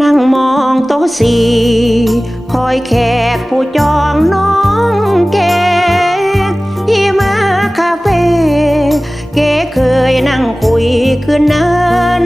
นั่งมองโต๊ะสีคอยแขกผู้จองน้องแกที่มาคาเฟ่เก๋เคยนั่งคุยคืนนั้น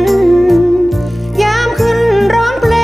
ยามขึ้นร้องเพล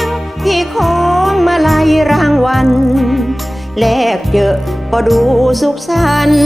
งที่ของมาลัยรางวัลแลกเจอก็ดูสุขสันต์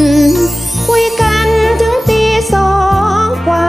คุยกันถึงตีสองกว่า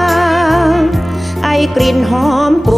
ไอกลิ่นหอมก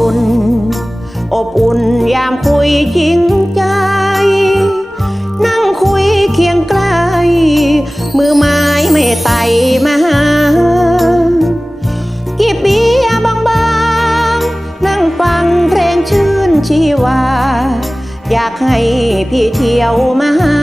อบอุ่นยามคุยจริงใจ นั่งคุยเคียงใกล้มือไม้ไม่ไต่มาหากีบเบียบางๆ นั่งฟังเพลงชื่นชีวา อยากให้พี่เที่ยวมาหา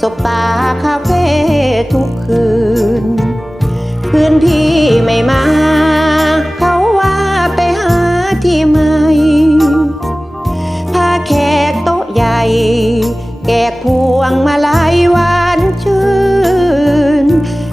สบตาคาเฟ่ทุกคืน คืนพี่ แกกพวงมาลัยหวานชื่น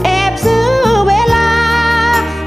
แอบซื้อเวลา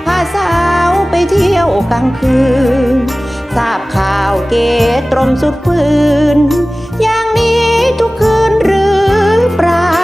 พาสาวไปเที่ยวกลางคืน ทราบข่าวเกตรมสุดฟืน อย่างนี้ทุกคืนหรือเปล่า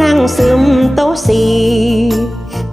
นั่งซึมโต๊ะสี่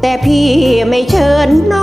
แต่พี่ไม่เชิญน้อง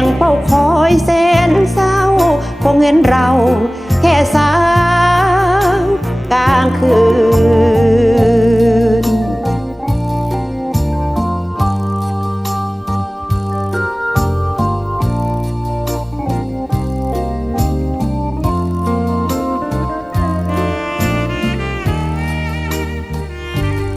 งเป้าคอยแสนเศร้าคงเห็นเราแค่สาวกลางคืน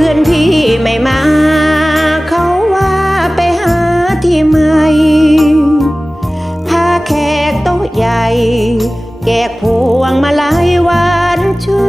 คืนที่ไม่มา เขาว่าไปหาที่ใหม่พาแขกโต๊ะใหญ่ แกกพวงมาลัยหวานชื่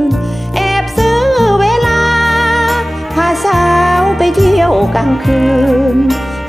น แอบซื้อเวลา พาสาวไปเที่ยวกลางคืน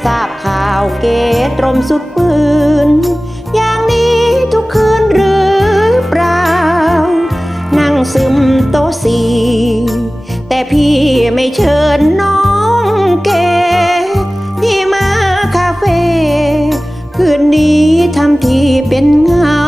ทราบข่าวเกตรมสุดปื พี่ไม่เชิญน้องเกที่มาคาเฟ่คืนนี้ทำทีเป็นเงา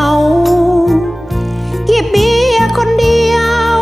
กีบเบียคนเดียว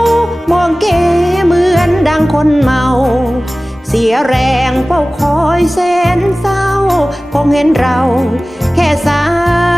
มองเกเหมือนดังคนเมา เสียแรงเฝ้าคอยแสนเศร้า คงเห็นเราแค่สาวกลา